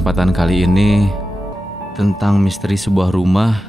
kesempatan kali ini tentang misteri sebuah rumah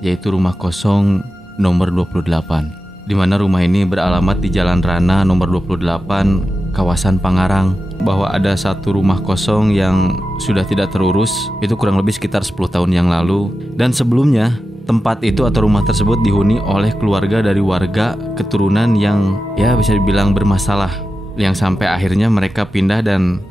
yaitu rumah kosong nomor 28 di mana rumah ini beralamat di Jalan Rana nomor 28 kawasan Pangarang. Bahwa ada satu rumah kosong yang sudah tidak terurus itu kurang lebih sekitar 10 tahun yang lalu. Dan sebelumnya tempat itu atau rumah tersebut dihuni oleh keluarga dari warga keturunan yang ya bisa dibilang bermasalah. Yang sampai akhirnya mereka pindah dan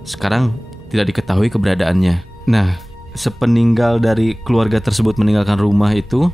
sekarang tidak diketahui keberadaannya. Nah, sepeninggal dari keluarga tersebut meninggalkan rumah itu,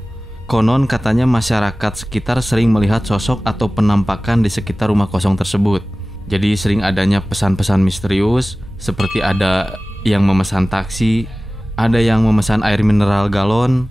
konon katanya masyarakat sekitar sering melihat sosok atau penampakan di sekitar rumah kosong tersebut. Jadi sering adanya pesan-pesan misterius seperti ada yang memesan taksi, ada yang memesan air mineral galon,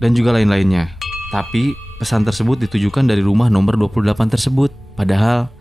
dan juga lain-lainnya. Tapi pesan tersebut ditujukan dari rumah nomor 28 tersebut. Padahal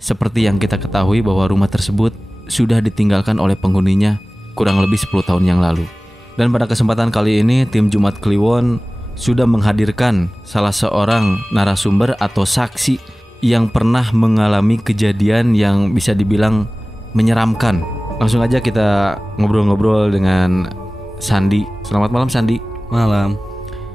seperti yang kita ketahui bahwa rumah tersebut sudah ditinggalkan oleh penghuninya kurang lebih 10 tahun yang lalu. Dan pada kesempatan kali ini tim Jumat Kliwon sudah menghadirkan salah seorang narasumber atau saksi yang pernah mengalami kejadian yang bisa dibilang menyeramkan. Langsung aja kita ngobrol-ngobrol dengan Sandi. Selamat malam Sandi. Malam.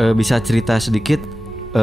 E, bisa cerita sedikit e,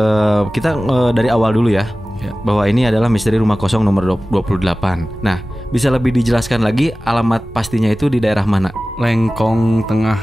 kita e, dari awal dulu ya. Ya. Bahwa ini adalah misteri rumah kosong nomor 28. Nah, bisa lebih dijelaskan lagi alamat pastinya itu di daerah mana? Lengkong Tengah.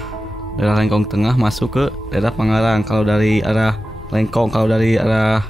Daerah Lengkong Tengah masuk ke daerah Pangarang. Kalau dari arah Lengkong, kalau dari arah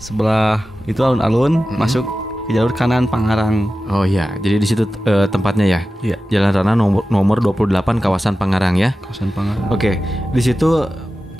sebelah itu alun-alun masuk ke jalur kanan Pangarang. Oh iya, jadi di situ e, tempatnya ya. Iya. Jalan Rana nomor nomor 28 kawasan Pangarang ya. Kawasan Pangarang. Oke, di situ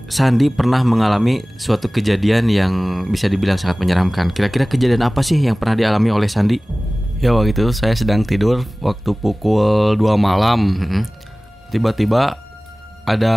Sandi pernah mengalami suatu kejadian yang bisa dibilang sangat menyeramkan. Kira-kira kejadian apa sih yang pernah dialami oleh Sandi? Ya waktu itu saya sedang tidur waktu pukul 2 malam. Mm-mm. Tiba-tiba ada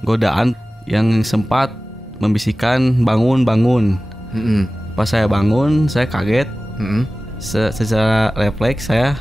godaan yang sempat membisikkan bangun bangun. Mm-mm. Pas saya bangun, saya kaget. Mm-mm. Se- secara refleks saya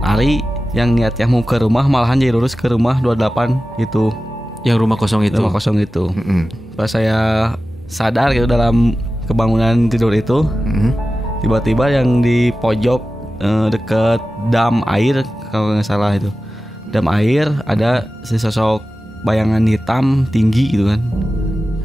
lari yang niatnya mau ke rumah malahan jadi lurus ke rumah 28 itu Yang rumah kosong itu. rumah kosong itu. Mm-mm. Pas saya sadar gitu dalam kebangunan tidur itu, Mm-mm. Tiba-tiba yang di pojok eh, dekat dam air kalau nggak salah itu dam air ada sesosok bayangan hitam tinggi gitu kan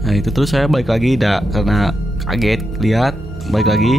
nah itu terus saya balik lagi dah karena kaget lihat balik lagi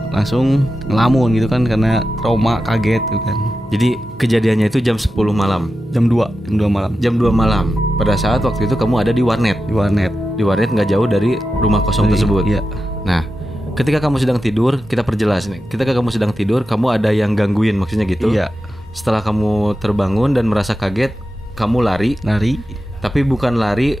langsung ngelamun gitu kan karena trauma kaget gitu kan Jadi kejadiannya itu jam 10 malam. jam 2 jam 2 malam Jam 2 malam. Pada saat waktu itu kamu ada di warnet. di warnet Di warnet nggak jauh dari rumah kosong tersebut. iya Nah, ketika kamu sedang tidur, kita perjelas nih. Ketika kamu sedang tidur, kamu ada yang gangguin maksudnya gitu. iya Setelah kamu terbangun dan merasa kaget, kamu lari, lari tapi bukan lari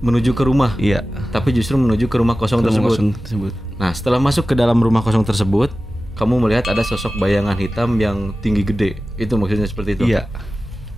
menuju ke rumah, iya tapi justru menuju ke rumah kosong Rumah tersebut. kosong tersebut Nah, setelah masuk ke dalam rumah kosong tersebut, kamu melihat ada sosok bayangan hitam yang tinggi gede. Itu maksudnya seperti itu. iya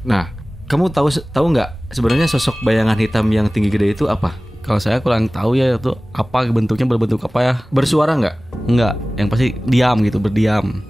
Nah, kamu tahu tahu nggak sebenarnya sosok bayangan hitam yang tinggi gede itu apa? Kalau saya kurang tahu ya itu apa bentuknya berbentuk apa ya Bersuara nggak? Enggak, yang pasti diam gitu, berdiam.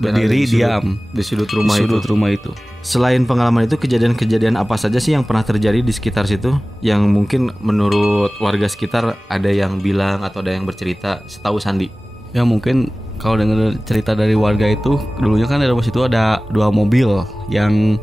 Berdiri di sudut- diam di sudut rumah di sudut itu. rumah itu. Selain pengalaman itu, kejadian-kejadian apa saja sih yang pernah terjadi di sekitar situ? Yang mungkin menurut warga sekitar ada yang bilang atau ada yang bercerita setahu Sandi. Ya mungkin kalau dengar cerita dari warga itu dulunya kan di rumah situ ada dua mobil yang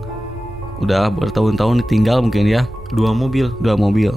udah bertahun-tahun ditinggal mungkin ya Dua mobil, dua mobil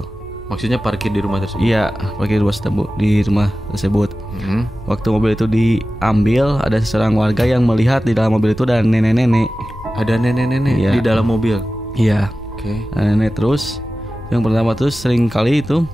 maksudnya parkir di rumah tersebut. iya parkir di rumah tersebut di rumah tersebut. Hmm. waktu mobil itu diambil ada seorang warga yang melihat di dalam mobil itu ada nenek-nenek. Ada nenek-nenek Iya. di dalam mobil. iya. Oke. Nah, nenek terus. Yang pertama terus sering kali itu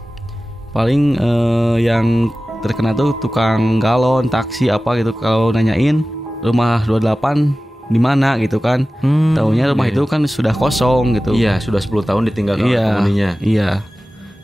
paling eh, yang terkena tuh tukang galon taksi apa gitu. Kalau nanyain rumah 28 di mana? gitu kan. Hmm, Taunya rumah itu kan sudah kosong gitu. Iya, sudah 10 tahun ditinggalkan oleh iya iya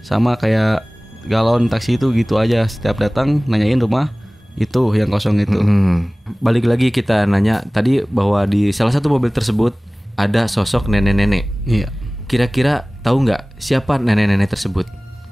sama kayak galon taksi itu gitu aja setiap datang nanyain rumah itu yang kosong itu Hmm. Balik lagi kita nanya tadi bahwa di salah satu mobil tersebut ada sosok nenek-nenek. iya Kira-kira tahu nggak siapa nenek-nenek tersebut?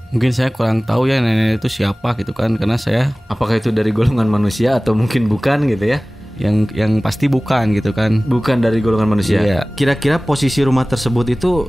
mungkin saya kurang tahu ya nenek itu siapa gitu kan karena saya Apakah itu dari golongan manusia atau mungkin bukan gitu ya? yang yang pasti bukan gitu kan Bukan dari golongan manusia. Iya. Kira-kira posisi rumah tersebut itu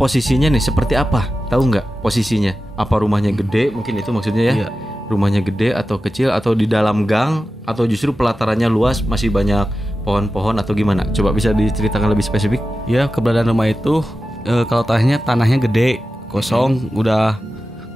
posisinya nih seperti apa? Tahu nggak posisinya? Apa rumahnya gede? Mungkin itu maksudnya ya. Iya. rumahnya gede atau kecil atau di dalam gang atau justru pelatarannya luas masih banyak pohon-pohon atau gimana? Coba bisa diceritakan lebih spesifik? Ya keberadaan rumah itu eh, kalau tanahnya tanahnya gede, kosong, udah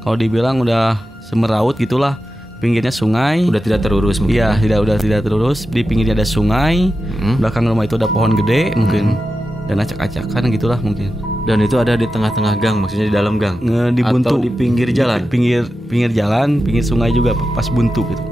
kalau dibilang udah semeraut gitulah. Pinggirnya sungai. Udah tidak terurus mungkin. Iya, tidak udah tidak terurus. Di pinggirnya ada sungai. Mm. Belakang rumah itu ada pohon gede mungkin. Dan acak-acakan gitulah mungkin. Dan itu ada di tengah-tengah gang, maksudnya di dalam gang. Nge, di buntu Atau di pinggir jalan. pinggir pinggir jalan, pinggir sungai juga pas buntu gitu.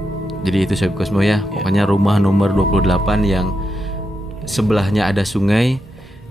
Jadi itu Sob Cosmo ya, pokoknya rumah nomor 28 yang sebelahnya ada sungai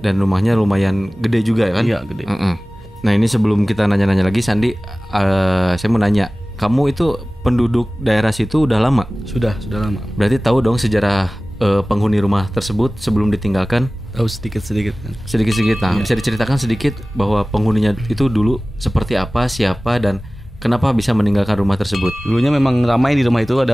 dan rumahnya lumayan gede juga ya kan? Iya, gede. Mm-mm. Nah ini sebelum kita nanya-nanya lagi, Sandi, eh, saya mau nanya, kamu itu penduduk daerah situ udah lama? Sudah, sudah lama. Berarti tahu dong sejarah eh, penghuni rumah tersebut sebelum ditinggalkan? Tahu sedikit-sedikit kan. Sedikit-sedikit, nah, bisa diceritakan sedikit bahwa penghuninya itu dulu seperti apa, siapa, dan kenapa bisa meninggalkan rumah tersebut? Dulunya memang ramai di rumah itu ada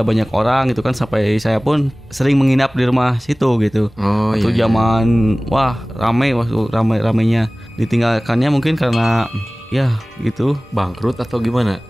banyak orang gitu kan sampai saya pun sering menginap di rumah situ gitu. Oh Waktu iya. zaman wah ramai waktu ramai-ramainya ditinggalkannya mungkin karena ya gitu Bangkrut atau gimana?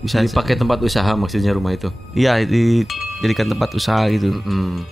bisa Dipakai tempat usaha maksudnya rumah itu? iya dijadikan tempat usaha gitu Hmm.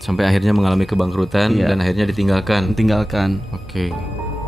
Sampai akhirnya mengalami kebangkrutan Iya. dan akhirnya ditinggalkan. tinggalkan Oke.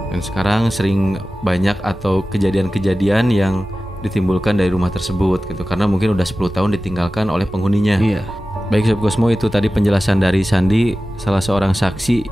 Dan sekarang sering banyak atau kejadian-kejadian yang ditimbulkan dari rumah tersebut gitu karena mungkin udah 10 tahun ditinggalkan oleh penghuninya. iya Baik Sob Cosmo itu tadi penjelasan dari Sandi salah seorang saksi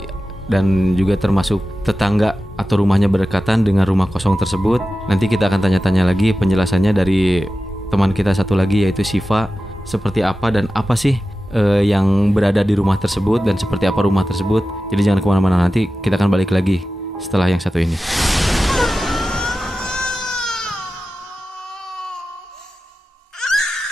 dan juga termasuk tetangga atau rumahnya berdekatan dengan rumah kosong tersebut. Nanti kita akan tanya-tanya lagi penjelasannya dari teman kita satu lagi yaitu Siva seperti apa dan apa sih eh, yang berada di rumah tersebut dan seperti apa rumah tersebut. Jadi jangan ke mana-mana nanti kita akan balik lagi setelah yang satu ini.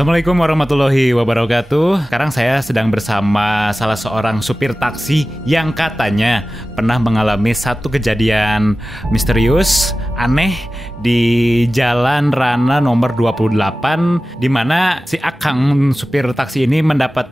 Assalamualaikum warahmatullahi wabarakatuh. Sekarang saya sedang bersama salah seorang supir taksi yang katanya pernah mengalami satu kejadian misterius, aneh di Jalan Rana nomor 28 di mana si Akang supir taksi ini mendapat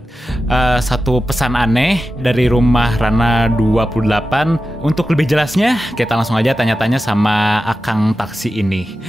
eh, satu pesan aneh dari rumah Rana 28. Untuk lebih jelasnya, kita langsung aja tanya-tanya sama Akang taksi ini.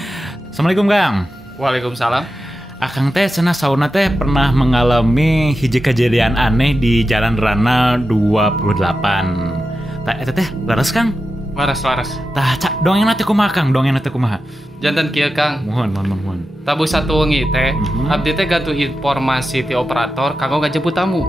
Assalamualaikum, Kang. Waalaikumsalam. Akang teh cenah sauna teh pernah mengalami hiji kejadian aneh di Jalan Rana 28. Tah eta teh laras Kang. Waras waras. Tah cak dongeng teh kumaha Kang? Dongeng teh kumaha? Jantan kieu Kang. Mohon mohon mohon. Tabu satu wengi teh, Mhm. abdi teh gantu informasi ti operator kanggo ngajemput tamu.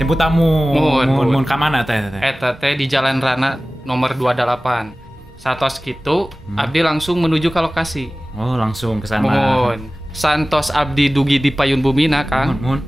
Jemput tamu. Mohon, mohon, ka mana teh teh? Eta teh di Jalan Rana nomor 28. Satos kitu, abdi langsung menuju ke lokasi. Oh, langsung ke sana. Mohon. Santos abdi dugi di payun bumina Kang. mohon.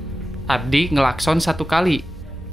Abdi ngelakson satu kali.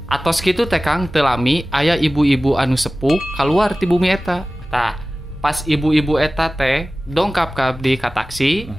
Atos kitu teh Kang telami aya ibu-ibu anu sepuh keluar ti bumi eta. Tah, pas ibu-ibu eta teh dongkap ka abdi ka taksi,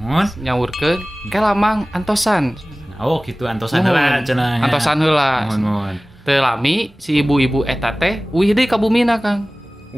ke lamang antosan Oh, gitu antosan heula cenah. ya. antosan heula Mohon, mohon. teu lami si ibu-ibu eta teh wih deui ka bumina kang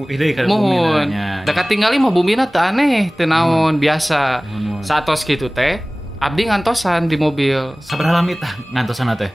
ide ka mohon buminanya. dekat tinggali mah bumina teu aneh teu naon biasa Mohon, mohon. saatos kitu teh abdi ngantosan di mobil Sabaraha lami tah ngantosan teh?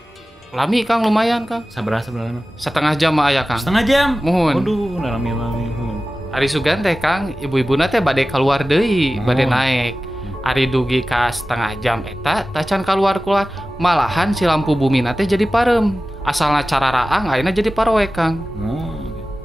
lami kang lumayan kang Sabaraha sabaraha lami? setengah jam mah aya kang Setengah jam. Mohon. Waduh, lami lami. mohon. Ari Sugan teh kang ibu-ibu teh bade keluar deui Oh. bade naik Ari dugi ka setengah jam eta tacan keluar keluar malahan si lampu bumi teh jadi parem asalna cara raang ayeuna jadi paroek kang Oh.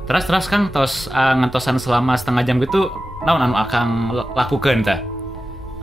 Terus terus Kang tos uh, ngantosan selama setengah jam gitu naon anu akang l- lakukeun teh?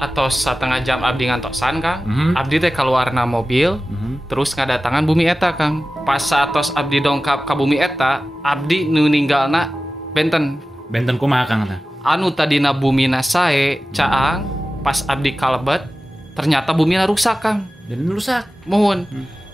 Atau setengah jam abdi ngantosan kang Mhm. abdi teh keluarna mobil Mhm. terus ngadatangan bumi eta kang pas satos abdi dongkap ka bumi eta abdi nu ninggalna benten Benten kumaha Kang teh? anu tadina bumina sae caang pas abdi kalebet ternyata bumina rusak kang Jadi rusak. mohon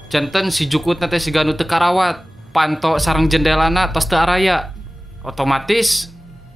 Janten si jukut teh si ganu teu karawat. Panto sarang jendelana tos araya. Otomatis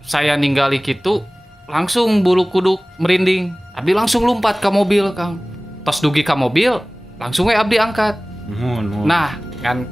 saya ninggali kitu langsung bulu kuduk merinding. Abdi langsung lompat ke mobil, Kang. Tos dugi ke mobil, langsung we abdi angkat. Nuhun, nuhun. Nah, kan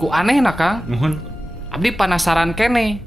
ku aneh nah, Kang. nuhun. Abdi penasaran kene.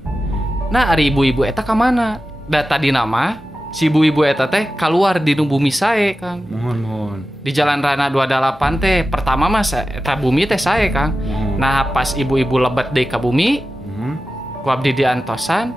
Nah, ari ibu-ibu eta ka mana? Da tadi nama si ibu-ibu eta teh keluar di nu bumi sae, Kang. Nuhun, nuhun. Di Jalan Rana 28 teh pertama mas eta bumi teh sae, Kang. Nuhun. Nah, pas ibu-ibu lebat deui ka bumi, Mhm. ku abdi diantosan,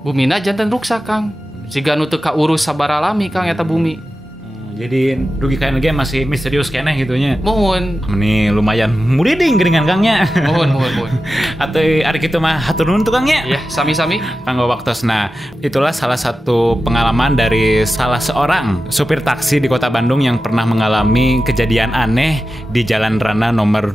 bumina janten ruksak, Kang. Siga nu teu kaurus sabaralami, Kang eta bumi. Hmm, Jadi rugi kain lagi masih misterius kene gitunya. Mohon, Ini lumayan muriding geringan kangnya. mohon, mohon, mohon. Atau hari itu mah hatur nuhun tukangnya. Ya, sami-sami. Kanggo waktos. Nah, itulah salah satu pengalaman dari salah seorang supir taksi di kota Bandung yang pernah mengalami kejadian aneh di Jalan Rana nomor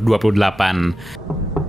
28.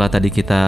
Setelah tadi kita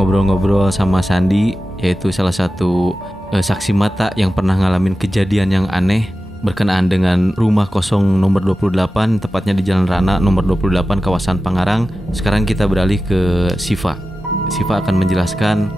ngobrol-ngobrol sama Sandi, yaitu salah satu eh, saksi mata yang pernah ngalamin kejadian yang aneh berkenaan dengan rumah kosong nomor 28 tepatnya di Jalan Rana nomor 28 kawasan Pangarang. Sekarang kita beralih ke Siva. Siva akan menjelaskan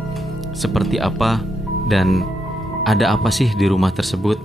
seperti apa dan ada apa sih di rumah tersebut.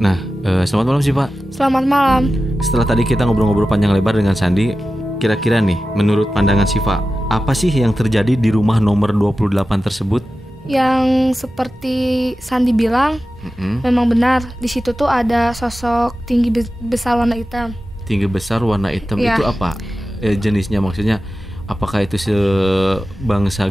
Nah, eh, selamat malam Siva. Selamat malam. Setelah tadi kita ngobrol-ngobrol panjang lebar dengan Sandi, kira-kira nih menurut pandangan Siva, apa sih yang terjadi di rumah nomor 28 tersebut? Yang seperti Sandi bilang, Mm-mm. memang benar. Di situ tuh ada sosok tinggi bes- besar warna hitam. Tinggi besar warna hitam Iya. itu apa? Eh, jenisnya maksudnya apakah itu sebangsa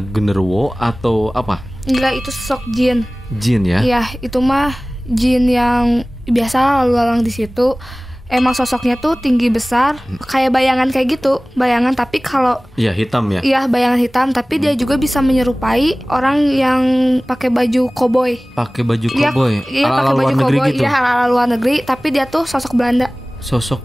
genderuwo atau apa? Enggak, itu sosok jin. Jin ya? Iya, itu mah jin yang biasa lalu lalang di situ. Emang sosoknya tuh tinggi besar, kayak bayangan kayak gitu, bayangan. Tapi kalau Iya, hitam ya. iya bayangan hitam, tapi dia juga bisa menyerupai orang yang pakai baju koboi. Pakai baju Iya, koboi, iya ala-ala pakai baju koboi, gitu. iya ala luar negeri. Tapi dia tuh sosok Belanda. Sosok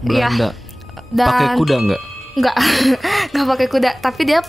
Iya. Belanda. Dan Pakai kuda nggak? Enggak, enggak pakai kuda, tapi dia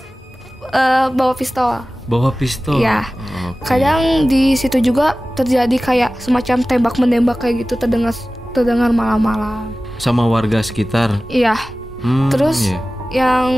eh, bawa pistol. Bawa pistol. Iya. Oke. Kadang di situ juga terjadi kayak semacam tembak menembak kayak gitu terdengar terdengar malam-malam. Sama warga sekitar. Iya. Hmm, Terus iya. yang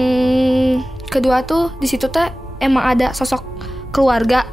kedua tuh di situ teh emang ada sosok keluarga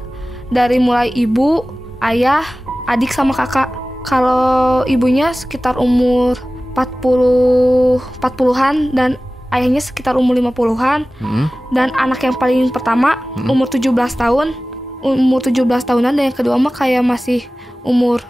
dari mulai ibu, ayah, adik sama kakak. Kalau ibunya sekitar umur 40 40-an dan ayahnya sekitar umur 50-an Mm-mm. dan anak yang paling pertama umur 17 tahun umur 17 tahunan dan yang kedua mah kayak masih umur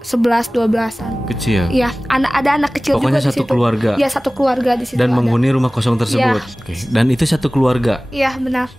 11 12-an. Kecil. Iya, anak ada anak kecil Pokoknya juga di satu situ. keluarga. Iya, satu keluarga di situ. Dan ada. menghuni rumah kosong tersebut. Iya. Oke. Dan itu satu keluarga. Iya, benar.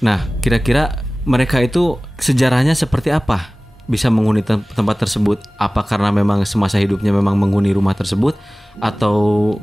Nah, kira-kira mereka itu sejarahnya seperti apa? Bisa menghuni tem- tempat tersebut? Apa karena memang semasa hidupnya memang menghuni rumah tersebut atau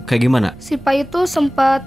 kayak gimana? Sipa itu sempat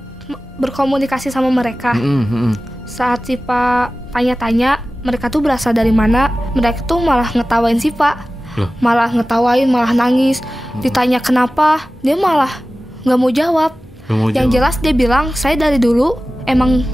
berkomunikasi sama mereka. Mm-mm, mm-mm. Saat Sipa tanya-tanya, mereka tuh berasal dari mana? Mereka tuh malah ngetawain Sipa. Loh. Malah ngetawain, malah nangis. Ditanya kenapa, dia malah nggak mau jawab. Lu mau Yang jawab? jelas dia bilang, saya dari dulu emang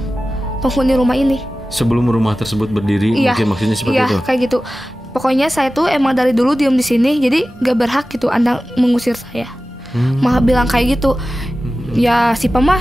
penghuni rumah ini. Sebelum rumah tersebut berdiri, Iya, mungkin maksudnya seperti iya, itu. kayak gitu. Pokoknya saya tuh emang dari dulu diem di sini, jadi nggak berhak gitu anda mengusir saya. Hmm. Malah bilang kayak gitu. Ya si Pamah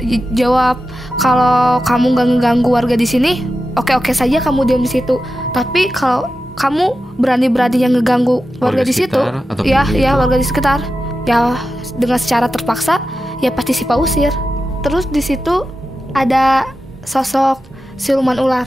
j- jawab kalau kamu nggak ngeganggu warga di sini, oke oke saja kamu diem di situ. Tapi kalau kamu berani-berani yang ngeganggu warga, Warga di situ, ya ya warga di sekitar, ya dengan secara terpaksa, ya pasti si Pak usir. terus di situ ada sosok siluman ular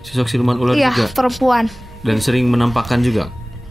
Sosok siluman ular iya juga perempuan dan sering menampakkan juga.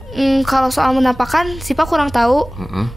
Hmm, kalau soal menampakkan Sipa kurang tahu Heeh.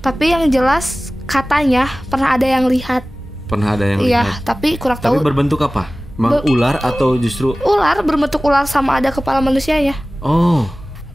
tapi yang jelas katanya pernah ada yang lihat Pernah ada yang iya lihat. tapi kurang Tapi tahu berbentuk apa? Mang Be- ular atau justru ular berbentuk ular sama ada kepala manusianya Oh,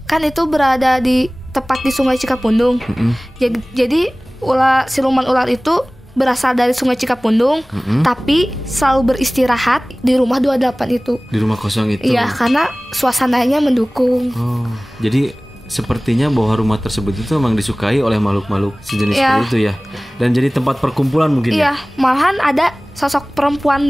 kan itu berada di tepat di Sungai Cikapundung mm-mm. Ja- jadi ular siluman ular itu berasal dari Sungai Cikapundung Mm-mm. tapi selalu beristirahat di rumah 28 itu di rumah kosong itu. iya karena suasananya mendukung Oh, jadi sepertinya bahwa rumah tersebut itu memang disukai oleh makhluk-makhluk sejenis Iya. seperti itu ya. Dan jadi tempat perkumpulan mungkin iya ya. malahan ada sosok perempuan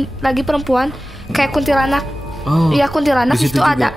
lagi perempuan kayak kuntilanak Oh, Iya kuntilanak di situ juga. ada.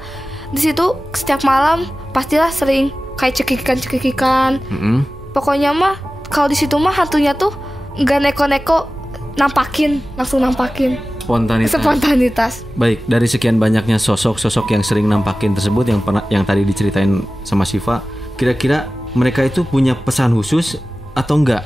Di situ setiap malam pastilah sering kayak cekikikan-cekikikan. mm-mm. Pokoknya mah kalau di situ mah hantunya tuh nggak neko-neko nampakin, langsung nampakin. spontanitas. Spontanitas. Baik, dari sekian banyaknya sosok-sosok yang sering nampakin tersebut yang pernah yang tadi diceritain sama Siva, kira-kira mereka itu punya pesan khusus atau enggak?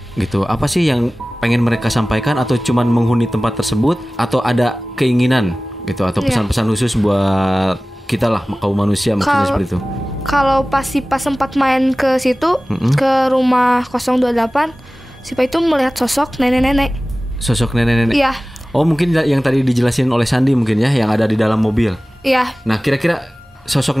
Gitu. Apa sih yang pengen mereka sampaikan atau cuman menghuni tempat tersebut atau ada keinginan gitu atau Iya. pesan-pesan khusus buat kita lah kaum manusia maksudnya seperti itu. Kalau pas si pas sempat main ke situ ke rumah 028, si Pa itu melihat sosok nenek-nenek. Sosok nenek-nenek. Iya, Oh, mungkin yang tadi dijelasin oleh Sandi mungkin ya yang ada di dalam mobil. iya. Nah, kira-kira sosok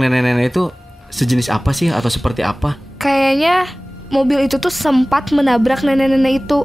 nenek-nenek itu sejenis apa sih atau seperti apa? Kayaknya mobil itu tuh sempat menabrak nenek-nenek itu.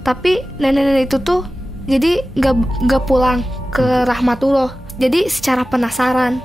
Tapi nenek-nenek itu tuh jadi nggak nggak pulang ke Rahmatullah. Jadi secara penasaran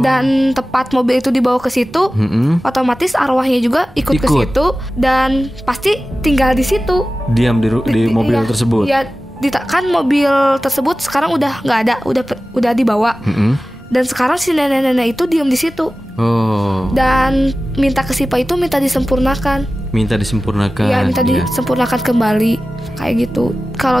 dan tepat mobil itu dibawa ke situ, Mm-mm. otomatis arwahnya juga ikut, ke Ikut. situ dan pasti tinggal di situ. Diam di, ru- di mobil Iya, tersebut. Iya, dita- kan mobil tersebut sekarang udah nggak ada, udah udah dibawa. Mm-mm. Dan sekarang si nenek-nenek itu diam di situ Oh, dan minta ke Sipa itu minta disempurnakan. minta disempurnakan. Iya, minta ya. disempurnakan kembali kayak gitu. Kalau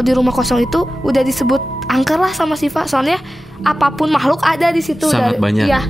di rumah kosong itu udah disebut angker lah sama Siva, soalnya apa pun makhluk ada di situ. Sangat banyak. Iya,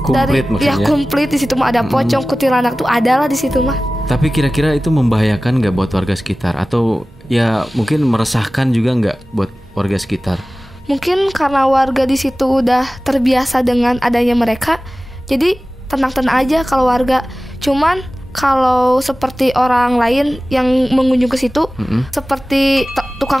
Komplit dari maksudnya. ya komplit di situ mah ada pocong, kuntilanak tuh ada lah di situ mah. Tapi kira-kira itu membahayakan nggak buat warga sekitar atau ya mungkin meresahkan juga nggak buat warga sekitar? Mungkin karena warga di situ udah terbiasa dengan adanya mereka, jadi tenang-tenang aja kalau warga. Cuman kalau seperti orang lain yang mengunjung ke situ, seperti t- tukang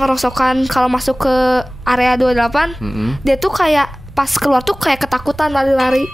rongsokan kalau masuk ke area 28, Mm-mm. dia tuh kayak pas keluar tuh kayak ketakutan lari-lari.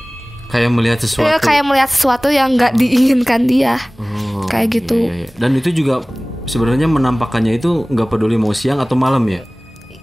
Kayak melihat sesuatu. Dia kayak melihat sesuatu yang nggak diinginkan dia. Oh, kayak gitu. iya, iya, iya. Dan itu juga sebenarnya menampakkannya itu nggak peduli mau siang atau malam ya.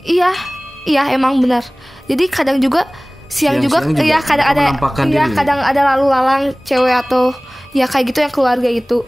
Iya, iya emang benar. Jadi kadang juga siang, juga, Siang-siang juga iya kadang ada diri. kadang ada lalu lalang cewek atau ya kayak gitu yang keluarga itu.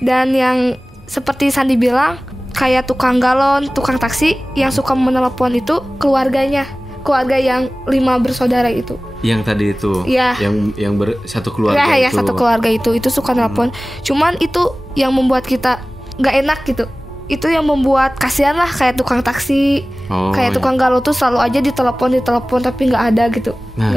Dan yang seperti Sandi bilang kayak tukang galon, tukang taksi yang suka menelepon itu keluarganya, keluarga yang lima bersaudara itu. Yang tadi itu. Iya. Yang yang ber, satu keluarga ya, ya itu. satu keluarga itu itu suka nelpon. Cuman itu yang membuat kita nggak enak gitu. Itu yang membuat kasihan lah kayak tukang taksi, Oh, kayak iya. tukang galau tuh selalu aja ditelepon ditelepon tapi nggak ada gitu, Nah.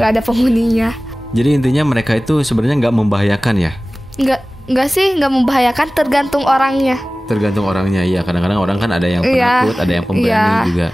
nggak ada penghuninya. Jadi intinya mereka itu sebenarnya nggak membahayakan ya. Nggak nggak sih nggak membahayakan tergantung orangnya. Tergantung orangnya ya. Kadang-kadang orang kan ada yang Iya. penakut, ada yang pemberani Iya. juga.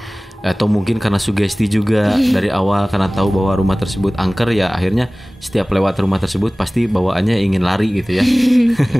Atau mungkin karena sugesti juga dari awal karena tahu bahwa rumah tersebut angker ya akhirnya setiap lewat rumah tersebut pasti bawaannya ingin lari gitu ya.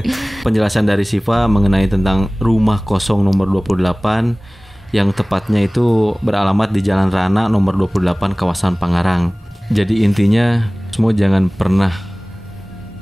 Penjelasan dari Siva mengenai tentang rumah kosong nomor 28 yang tepatnya itu beralamat di Jalan Rana nomor 28 kawasan Pangarang. Jadi intinya semua jangan pernah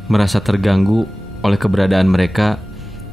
merasa terganggu oleh keberadaan mereka.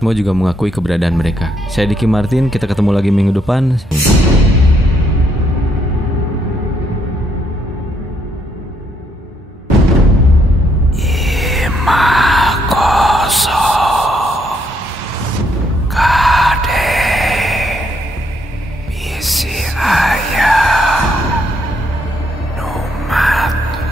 Semua juga mengakui keberadaan mereka. Saya Diki Martin, kita ketemu lagi minggu depan.